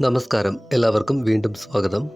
നമസ്കാരം. എല്ലാവർക്കും വീണ്ടും സ്വാഗതം.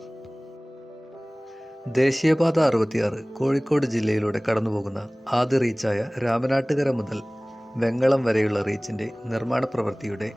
ദേശീയപാത അറുപത്തിയാറ് കോഴിക്കോട് ജില്ലയിലൂടെ കടന്നുപോകുന്ന ആദ്യ റീച്ചായ രാമനാട്ടുകര മുതൽ വെങ്ങളം വരെയുള്ള റീച്ചിന്റെ നിർമ്മാണ പ്രവൃത്തിയുടെ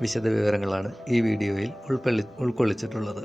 വിശദവിവരങ്ങളാണ് ഈ വീഡിയോയിൽ ഉൾക്കൊള്ളി ഉൾക്കൊള്ളിച്ചിട്ടുള്ളത്.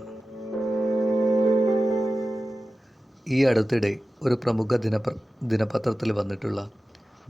ഈ അടുത്തിടെ ഒരു പ്രമുഖ ദിനപ്ര ദിനപത്രത്തിൽ വന്നിട്ടുള്ള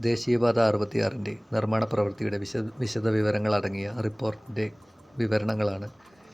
ദേശീയപാത അറുപത്തിയാറിന്റെ നിർമ്മാണ പ്രവൃത്തിയുടെ വിശദ വിശദവിവരങ്ങൾ അടങ്ങിയ റിപ്പോർട്ടിന്റെ വിവരണങ്ങളാണ്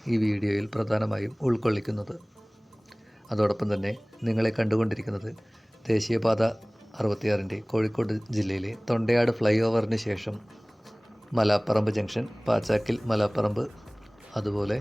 ഈ വീഡിയോയിൽ പ്രധാനമായും ഉൾക്കൊള്ളിക്കുന്നത്. അതോടൊപ്പം തന്നെ നിങ്ങളെ കണ്ടുകൊണ്ടിരിക്കുന്നത് ദേശീയപാത അറുപത്തിയാറിന്റെ കോഴിക്കോട് ജില്ലയിലെ തൊണ്ടയാട് ഫ്ലൈ ഓവറിന് ശേഷം മലാപ്പറമ്പ് ജംഗ്ഷൻ പാച്ചാക്കിൽ മലാപ്പറമ്പ് അതുപോലെ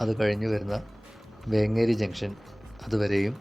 അത് കഴിഞ്ഞു വരുന്ന വേങ്ങേരി ജംഗ്ഷൻ അതുവരെയും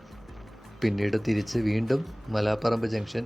പിന്നീട് തിരിച്ച് വീണ്ടും മലാപ്പറമ്പ് ജംഗ്ഷൻ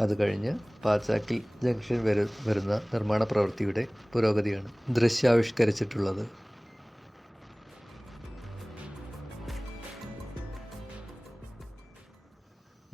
അത് കഴിഞ്ഞ് പാച്ചാക്കിൽ ജംഗ്ഷൻ വരെ വരുന്ന നിർമ്മാണ പ്രവൃത്തിയുടെ പുരോഗതിയാണ് ദൃശ്യാവിഷ്കരിച്ചിട്ടുള്ളത്.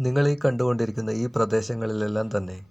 നിങ്ങൾ ഈ കണ്ടുകൊണ്ടിരിക്കുന്ന ഈ പ്രദേശങ്ങളിലെല്ലാം തന്നെ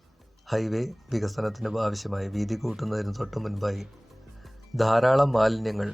ഹൈവേ വികസനത്തിന് ആവശ്യമായി വീതി കൂട്ടുന്നതിന് തൊട്ട് മുൻപായി ധാരാളം മാലിന്യങ്ങൾ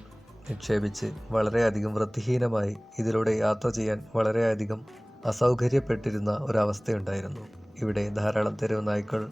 നിക്ഷേപിച്ച് വളരെയധികം വൃത്തിഹീനമായി ഇതിലൂടെ യാത്ര ചെയ്യാൻ വളരെയധികം അസൗകര്യപ്പെട്ടിരുന്ന ഒരവസ്ഥയുണ്ടായിരുന്നു. ഇവിടെ ധാരാളം തെരുവ് നായ്ക്കൾ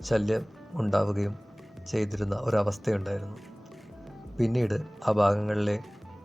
ശല്യം ഉണ്ടാവുകയും ചെയ്തിരുന്ന ഒരവസ്ഥയുണ്ടായിരുന്നു. പിന്നീട് ആ ഭാഗങ്ങളിലെ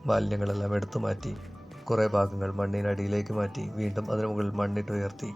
മാലിന്യങ്ങളെല്ലാം എടുത്തു മാറ്റി കുറേ ഭാഗങ്ങൾ മണ്ണിനടിയിലേക്ക് മാറ്റി വീണ്ടും അതിനു മുകളിൽ മണ്ണിട്ട് ഉയർത്തി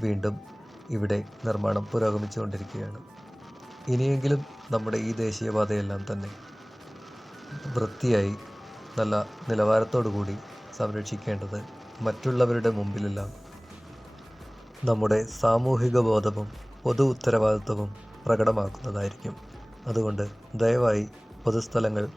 വീണ്ടും ഇവിടെ നിർമ്മാണം പുരോഗമിച്ചുകൊണ്ടിരിക്കുകയാണ്. ഇനിയെങ്കിലും നമ്മുടെ ഈ ദേശീയപാതയെല്ലാം തന്നെ വൃത്തിയായി നല്ല നിലവാരത്തോടു കൂടി സംരക്ഷിക്കേണ്ടത് മറ്റുള്ളവരുടെ മുമ്പിലെല്ലാം. നമ്മുടെ സാമൂഹിക ബോധവും പൊതു ഉത്തരവാദിത്വവും പ്രകടമാക്കുന്നതായിരിക്കും. അതുകൊണ്ട് ദയവായി പൊതുസ്ഥലങ്ങൾ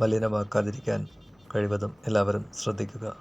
മലിനമാക്കാതിരിക്കാൻ കഴിവതും എല്ലാവരും ശ്രദ്ധിക്കുക.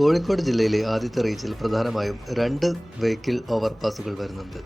കോഴിക്കോട് ജില്ലയിലെ ആദ്യത്തെ റീച്ചിൽ പ്രധാനമായും രണ്ട് വെഹിക്കിൾ ഓവർ പാസുകൾ വരുന്നുണ്ട്.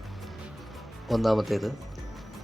ഒന്നാമത്തേത്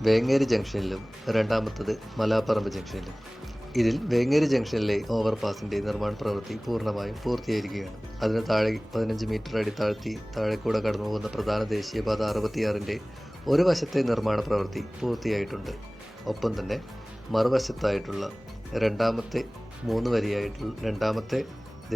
വേങ്ങേരി ജംഗ്ഷനിലും രണ്ടാമത്തേത് മലാപ്പറമ്പ് ജംഗ്ഷനിലും. ഇതിൽ വേങ്ങേരി ജംഗ്ഷനിലെ ഓവർ പാസിന്റെ നിർമ്മാണ പ്രവൃത്തി പൂർണമായും പൂർത്തീകരിക്കുകയാണ് അതിന് താഴെ പതിനഞ്ച് മീറ്റർ അടി താഴ്ത്തി താഴെക്കൂടെ കടന്നു പോകുന്ന പ്രധാന ദേശീയപാത അറുപത്തിയാറിന്റെ ഒരു വശത്തെ നിർമ്മാണ പ്രവൃത്തി പൂർത്തിയായിട്ടുണ്ട്. ഒപ്പം തന്നെ മറുവശത്തായിട്ടുള്ള രണ്ടാമത്തെ മൂന്ന് വരിയായിട്ടുള്ള രണ്ടാമത്തെ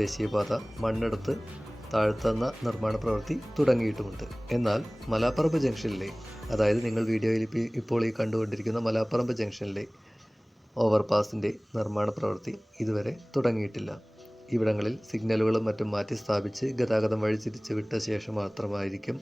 ദേശീയപാത മണ്ണെടുത്ത് താഴ്ത്തുന്ന നിർമ്മാണ പ്രവൃത്തി തുടങ്ങിയിട്ടുമുണ്ട്. എന്നാൽ മലാപ്പറമ്പ് ജംഗ്ഷനിലെ അതായത് നിങ്ങൾ വീഡിയോയിൽ ഇപ്പോൾ ഈ കണ്ടുകൊണ്ടിരിക്കുന്ന മലാപ്പറമ്പ് ജംഗ്ഷനിലെ ഓവർപാസിന്റെ നിർമ്മാണ പ്രവൃത്തി ഇതുവരെ തുടങ്ങിയിട്ടില്ല. ഇവിടങ്ങളിൽ സിഗ്നലുകളും മറ്റും മാറ്റി സ്ഥാപിച്ച് ഗതാഗതം വഴി തിരിച്ചുവിട്ട ശേഷം മാത്രമായിരിക്കും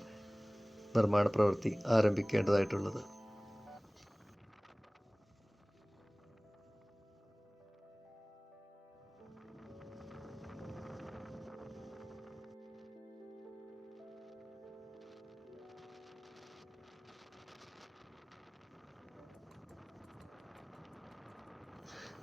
നിർമ്മാണ പ്രവൃത്തി ആരംഭിക്കേണ്ടതായിട്ടുള്ളത്.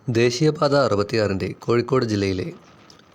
ദേശീയപാത അറുപത്തിയാറിന്റെ കോഴിക്കോട് ജില്ലയിലെ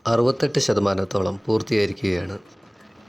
അറുപത്തെട്ട് ശതമാനത്തോളം പൂർത്തിയായിരിക്കുകയാണ്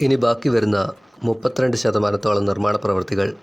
ഇനി ബാക്കി വരുന്ന മുപ്പത്തിരണ്ട് ശതമാനത്തോളം നിർമ്മാണ പ്രവൃത്തികൾ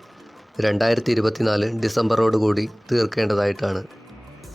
രണ്ടായിരത്തി ഇരുപത്തിനാല് ഡിസംബറോടുകൂടി തീർക്കേണ്ടതായിട്ടാണ്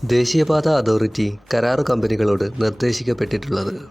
ദേശീയപാത അതോറിറ്റി കരാറ് കമ്പനികളോട് നിർദ്ദേശിക്കപ്പെട്ടിട്ടുള്ളത്.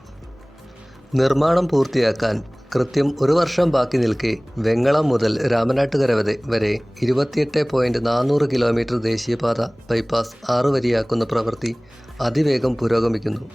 നിർമ്മാണം പൂർത്തിയാക്കാൻ കൃത്യം ഒരു വർഷം ബാക്കി നിൽക്കെ വെങ്ങളം മുതൽ രാമനാട്ടുകര വരെ വരെ ഇരുപത്തിയെട്ട് പോയിന്റ് നാനൂറ് കിലോമീറ്റർ ദേശീയപാത ബൈപ്പാസ് ആറ് വരിയാക്കുന്ന പ്രവൃത്തി അതിവേഗം പുരോഗമിക്കുന്നു.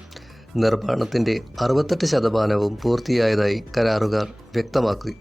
നിർമ്മാണത്തിന്റെ അറുപത്തെട്ട് ശതമാനവും പൂർത്തിയായതായി കരാറുകാർ വ്യക്തമാക്കി.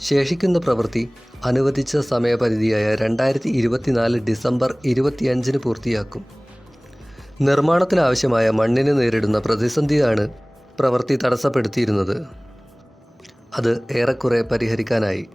ശേഷിക്കുന്ന പ്രവൃത്തി അനുവദിച്ച സമയപരിധിയായ രണ്ടായിരത്തി ഇരുപത്തിനാല് ഡിസംബർ ഇരുപത്തിയഞ്ചിന് പൂർത്തിയാക്കും. നിർമ്മാണത്തിനാവശ്യമായ മണ്ണിന് നേരിടുന്ന പ്രതിസന്ധിയാണ് പ്രവൃത്തി തടസ്സപ്പെടുത്തിയിരുന്നത്. അത് ഏറെക്കുറെ പരിഹരിക്കാനായി.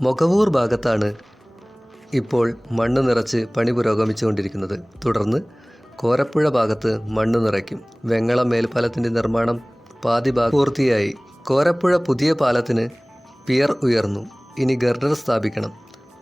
മൊകവൂർ ഭാഗത്താണ് ഇപ്പോൾ മണ്ണ് നിറച്ച് പണി പുരോഗമിച്ചുകൊണ്ടിരിക്കുന്നത്. തുടർന്ന് കോരപ്പുഴ ഭാഗത്ത് മണ്ണ് നിറയ്ക്കും. വെങ്ങളം മേൽപ്പാലത്തിന്റെ നിർമ്മാണം പാതി പൂർത്തിയായി. കോരപ്പുഴ പുതിയ പാലത്തിന് പിയർ ഉയർന്നു. ഇനി ഗർഡർ സ്ഥാപിക്കണം.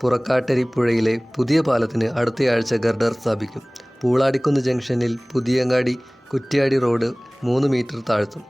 പുറക്കാട്ടരി പുഴയിലെ പുതിയ പാലത്തിന് അടുത്തയാഴ്ച ഗർഡർ സ്ഥാപിക്കും. പൂളാടിക്കുന്ന് ജംഗ്ഷനിൽ പുതിയങ്ങാടി കുറ്റ്യാടി റോഡ് മൂന്ന് മീറ്റർ താഴ്ത്തും.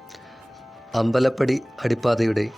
അമ്പലപ്പടി അടിപ്പാതയുടെ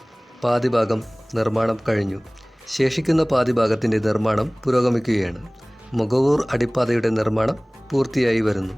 പാതിഭാഗം നിർമ്മാണം കഴിഞ്ഞു. ശേഷിക്കുന്ന പാതി ഭാഗത്തിന്റെ നിർമ്മാണം പുരോഗമിക്കുകയാണ്. മുഖവൂർ അടിപ്പാതയുടെ നിർമ്മാണം പൂർത്തിയായി വരുന്നു.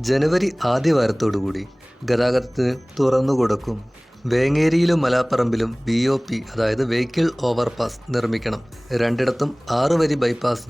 ജനുവരി ആദ്യ വാരത്തോടുകൂടി ഗതാഗതത്തിന് തുറന്നു കൊടുക്കും. വേങ്ങേരിയിലും മലാപ്പറമ്പിലും ബി ഒ പി അതായത് വെഹിക്കിൾ ഓവർപാസ് നിർമ്മിക്കണം. രണ്ടിടത്തും ആറ് വരി ബൈപ്പാസ്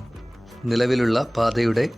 നിലവിലുള്ള പാതയുടെ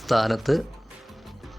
സ്ഥാനത്ത്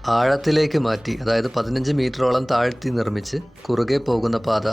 ആഴത്തിലേക്ക് മാറ്റി അതായത് പതിനഞ്ച് മീറ്ററോളം താഴ്ത്തി നിർമ്മിച്ച് കുറുകെ പോകുന്ന പാത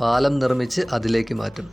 പാലം നിർമ്മിച്ച് അതിലേക്ക് മാറ്റും.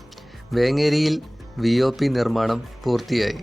വേങ്ങേരിയിൽ വി ഒ പി നിർമ്മാണം പൂർത്തിയായി.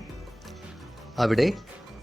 അവിടെ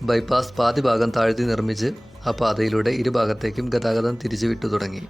ബൈപ്പാസ് പാതി ഭാഗം താഴ്ത്തി നിർമ്മിച്ച് ആ പാതയിലൂടെ ഇരുഭാഗത്തേക്കും ഗതാഗതം തിരിച്ചുവിട്ടു തുടങ്ങി.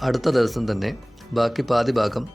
അടുത്ത ദിവസം തന്നെ ബാക്കി പാതി ഭാഗം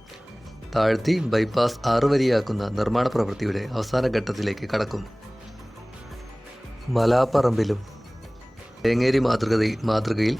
താഴ്ത്തി ബൈപ്പാസ് ആറുവരിയാക്കുന്ന നിർമ്മാണ പ്രവൃത്തിയുടെ അവസാന ഘട്ടത്തിലേക്ക് കടക്കും. മലാപ്പറമ്പിലും വേങ്ങേരി മാതൃകയിൽ മാതൃകയിൽ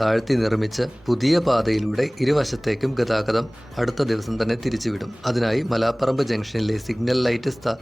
താഴ്ത്തി നിർമ്മിച്ച് പുതിയ പാതയിലൂടെ ഇരുവശത്തേക്കും ഗതാഗതം അടുത്ത ദിവസം തന്നെ തിരിച്ചുവിടും. അതിനായി മലാപ്പറമ്പ് ജംഗ്ഷനിലെ സിഗ്നൽ ലൈറ്റ് സ്ഥാ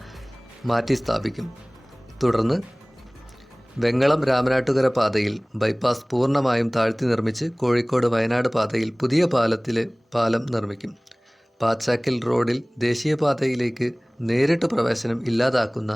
മാറ്റി സ്ഥാപിക്കും. തുടർന്ന് വെങ്ങളം രാമനാട്ടുകര പാതയിൽ ബൈപ്പാസ് പൂർണമായും താഴ്ത്തി നിർമ്മിച്ച് കോഴിക്കോട് വയനാട് പാതയിൽ പുതിയ പാലത്തിലെ പാലം നിർമ്മിക്കും. പാച്ചാക്കിൽ റോഡിൽ ദേശീയപാതയിലേക്ക് നേരിട്ട് പ്രവേശനം ഇല്ലാതാക്കുന്ന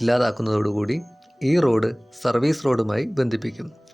ഇല്ലാതാക്കുന്നതോടുകൂടി ഈ റോഡ് സർവീസ് റോഡുമായി ബന്ധിപ്പിക്കും.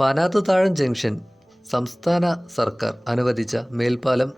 പാനാത്തുതാഴം ജംഗ്ഷൻ സംസ്ഥാന സർക്കാർ അനുവദിച്ച മേൽപ്പാലം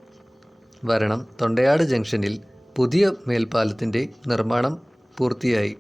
വരണം തൊണ്ടയാട് ജംഗ്ഷനിൽ പുതിയ മേൽപ്പാലത്തിന്റെ നിർമ്മാണം പൂർത്തിയായി.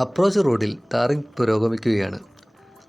അപ്രോച്ച് റോഡിൽ ടാറിംഗ് പുരോഗമിക്കുകയാണ്.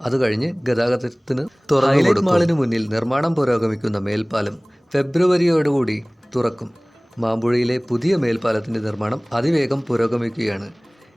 അത് കഴിഞ്ഞ് ഗതാഗതത്തിന് തുറന്നു മാളിന് മുന്നിൽ നിർമ്മാണം പുരോഗമിക്കുന്ന മേൽപ്പാലം ഫെബ്രുവരിയോടുകൂടി തുറക്കും. മാമ്പുഴയിലെ പുതിയ മേൽപ്പാലത്തിന്റെ നിർമ്മാണം അതിവേഗം പുരോഗമിക്കുകയാണ്.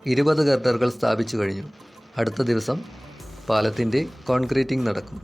ഇരുപത് ഗർഡറുകൾ സ്ഥാപിച്ചു കഴിഞ്ഞു. അടുത്ത ദിവസം പാലത്തിന്റെ കോൺക്രീറ്റിംഗ് നടക്കും.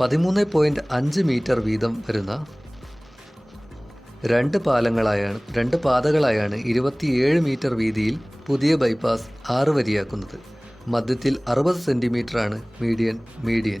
പതിമൂന്ന് പോയിന്റ് അഞ്ച് മീറ്റർ വീതം വരുന്ന രണ്ട് പാലങ്ങളായാണ് രണ്ട് പാതകളായാണ് ഇരുപത്തിയേഴ് മീറ്റർ വീതിയിൽ പുതിയ ബൈപ്പാസ് ആറ് വരിയാക്കുന്നത്. മധ്യത്തിൽ അറുപത് സെന്റിമീറ്ററാണ് മീഡിയൻ മീഡിയൻ.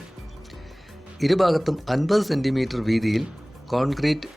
ഇരുഭാഗത്തും അൻപത് സെന്റിമീറ്റർ വീതിയിൽ കോൺക്രീറ്റ്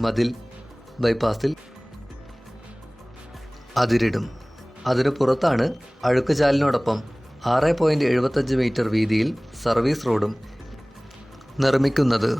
മതിൽ ബൈപ്പാസിൽ അതിരിടും. അതിനു പുറത്താണ് അഴുക്കുചാലിനോടൊപ്പം ആറ് പോയിന്റ് എഴുപത്തഞ്ച് മീറ്റർ വീതിയിൽ സർവീസ് റോഡും നിർമ്മിക്കുന്നത്.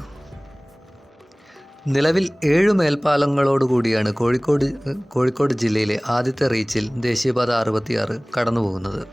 നിലവിൽ ഏഴ് മേൽപ്പാലങ്ങളോടുകൂടിയാണ് കോഴിക്കോട് കോഴിക്കോട് ജില്ലയിലെ ആദ്യത്തെ റീച്ചിൽ ദേശീയപാത അറുപത്തിയാറ് കടന്നുപോകുന്നത്.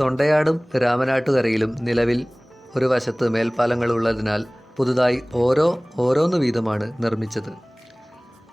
തൊണ്ടയാടും രാമനാട്ടുകരയിലും നിലവിൽ ഒരു വശത്ത് മേൽപ്പാലങ്ങളുള്ളതിനാൽ പുതുതായി ഓരോ ഓരോന്ന് വീതമാണ് നിർമ്മിച്ചത്.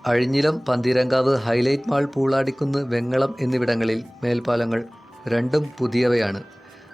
അഴിഞ്ഞിലം പന്തീരങ്കാവ് ഹൈലൈറ്റ് മാൾ പൂളാടിക്കുന്ന് വെങ്ങളം എന്നിവിടങ്ങളിൽ മേൽപ്പാലങ്ങൾ രണ്ടും പുതിയവയാണ്.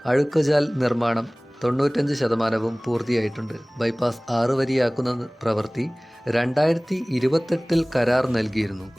അഴുക്കുചാൽ നിർമ്മാണം തൊണ്ണൂറ്റഞ്ച് ശതമാനവും പൂർത്തിയായിട്ടുണ്ട്. ബൈപ്പാസ് ആറ് വരിയാക്കുന്ന പ്രവൃത്തി രണ്ടായിരത്തി ഇരുപത്തെട്ടിൽ കരാർ നൽകിയിരുന്നു.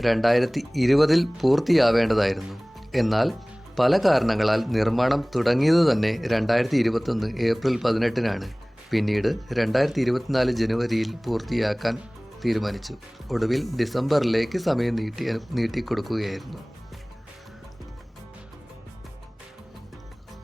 രണ്ടായിരത്തി ഇരുപതിൽ പൂർത്തിയാവേണ്ടതായിരുന്നു. എന്നാൽ പല കാരണങ്ങളാൽ നിർമ്മാണം തുടങ്ങിയത് തന്നെ രണ്ടായിരത്തി ഇരുപത്തൊന്ന് ഏപ്രിൽ പതിനെട്ടിനാണ്. പിന്നീട് രണ്ടായിരത്തി ഇരുപത്തിനാല് ജനുവരിയിൽ പൂർത്തിയാക്കാൻ തീരുമാനിച്ചു. ഒടുവിൽ ഡിസംബറിലേക്ക് സമയം നീട്ടി നീട്ടിക്കൊടുക്കുകയായിരുന്നു.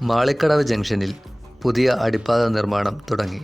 മാളിക്കടവ് ജംഗ്ഷനിൽ പുതിയ അടിപ്പാത നിർമ്മാണം തുടങ്ങി.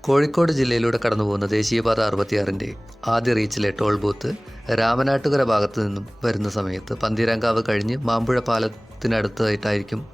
കോഴിക്കോട് ജില്ലയിലൂടെ കടന്നുപോകുന്ന ദേശീയപാത അറുപത്തിയാറിന്റെ ആദ്യ റീച്ചിലെ ടോൾ ബൂത്ത് രാമനാട്ടുകര ഭാഗത്തു നിന്നും വരുന്ന സമയത്ത് പന്തീരാങ്കാവ് കഴിഞ്ഞ് മാമ്പുഴ പാലത്തിനടുത്തായിട്ടായിരിക്കും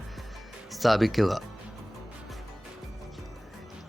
സ്ഥാപിക്കുക.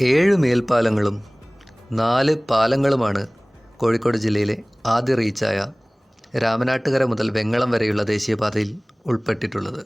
ഏഴ് മേൽപ്പാലങ്ങളും നാല് പാലങ്ങളുമാണ് കോഴിക്കോട് ജില്ലയിലെ ആദ്യ റീച്ചായ രാമനാട്ടുകര മുതൽ വെങ്ങളം വരെയുള്ള ദേശീയപാതയിൽ ഉൾപ്പെട്ടിട്ടുള്ളത്.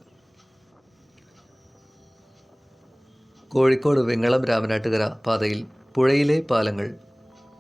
കോഴിക്കോട് വെങ്ങളം രാമനാട്ടുകര പാതയിൽ പുഴയിലെ പാലങ്ങൾ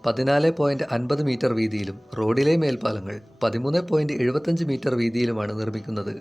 പതിനാല് പോയിന്റ് അൻപത് മീറ്റർ വീതിയിലും റോഡിലെ മേൽപ്പാലങ്ങൾ പതിമൂന്ന് പോയിന്റ് എഴുപത്തഞ്ച് മീറ്റർ വീതിയിലുമാണ് നിർമ്മിക്കുന്നത്.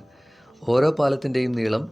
ഓരോ പാലത്തിന്റെയും നീളം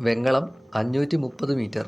വെങ്ങളം അഞ്ഞൂറ്റി മുപ്പത് മീറ്റർ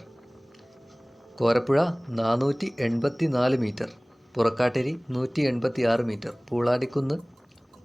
കോരപ്പുഴ നാനൂറ്റി എൺപത്തി നാല് മീറ്റർ പുറക്കാട്ടേരി നൂറ്റി എൺപത്തി ആറ് മീറ്റർ പൂളാടിക്കുന്ന്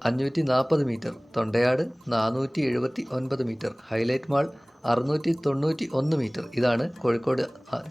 അഞ്ഞൂറ്റി നാൽപ്പത് മീറ്റർ തൊണ്ടയാട് നാനൂറ്റി എഴുപത്തി ഒൻപത് മീറ്റർ ഹൈലൈറ്റ് മാൾ അറുന്നൂറ്റി തൊണ്ണൂറ്റി ഒന്ന് മീറ്റർ. ഇതാണ് കോഴിക്കോട്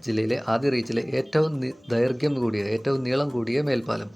ജില്ലയിലെ ആദ്യ റീച്ചിലെ ഏറ്റവും ദൈർഘ്യം കൂടിയ ഏറ്റവും നീളം കൂടിയ മേൽപ്പാലം.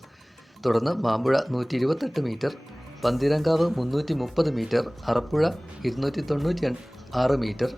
തുടർന്ന് മാമ്പുഴ നൂറ്റി ഇരുപത്തെട്ട് മീറ്റർ പന്തിരങ്കാവ് മുന്നൂറ്റി മുപ്പത് മീറ്റർ അറപ്പുഴ ഇരുന്നൂറ്റി തൊണ്ണൂറ്റി ആറ് മീറ്റർ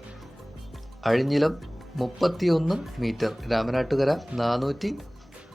അഴിഞ്ഞിലം മുപ്പത്തിയൊന്ന് മീറ്റർ രാമനാട്ടുകര നാനൂറ്റി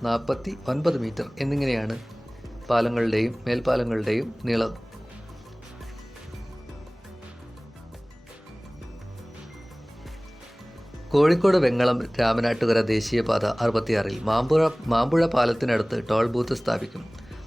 നാൽപ്പത്തി ഒൻപത് മീറ്റർ എന്നിങ്ങനെയാണ് പാലങ്ങളുടെയും മേൽപ്പാലങ്ങളുടെയും നീളം. കോഴിക്കോട് വെങ്ങളം രാമനാട്ടുകര ദേശീയപാത അറുപത്തിയാറിൽ മാമ്പുഴ മാമ്പുഴ പാലത്തിനടുത്ത് ടോൾ ബൂത്ത് സ്ഥാപിക്കും.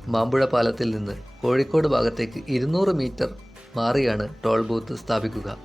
മാമ്പുഴ പാലത്തിൽ നിന്ന് കോഴിക്കോട് ഭാഗത്തേക്ക് ഇരുന്നൂറ് മീറ്റർ മാറിയാണ് ടോൾ ബൂത്ത് സ്ഥാപിക്കുക.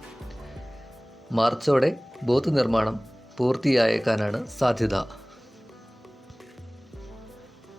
മാർച്ചോടെ ബൂത്ത് നിർമ്മാണം പൂർത്തിയായേക്കാനാണ് സാധ്യത.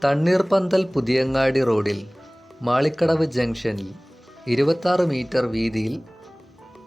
തണ്ണീർപന്തൽ പുതിയങ്ങാടി റോഡിൽ മാളിക്കടവ് ജംഗ്ഷനിൽ ഇരുപത്താറ് മീറ്റർ വീതിയിൽ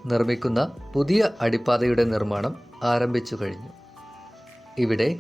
നിർമ്മിക്കുന്ന പുതിയ അടിപ്പാതയുടെ നിർമ്മാണം ആരംഭിച്ചു കഴിഞ്ഞു. ഇവിടെ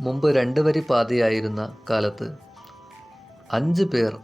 മുമ്പ് രണ്ട് വരി പാതയായിരുന്ന കാലത്ത് അഞ്ച് പേർ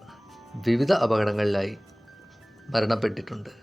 വിവിധ അപകടങ്ങളിലായി മരണപ്പെട്ടിട്ടുണ്ട്.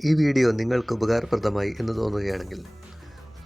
ഈ വീഡിയോ നിങ്ങൾക്ക് ഉപകാരപ്രദമായി എന്ന് തോന്നുകയാണെങ്കിൽ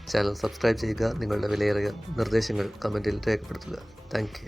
ചാനൽ സബ്സ്ക്രൈബ് ചെയ്യുക നിങ്ങളുടെ വിലയേറിയ നിർദ്ദേശങ്ങൾ കമന്റിൽ രേഖപ്പെടുത്തുക. താങ്ക്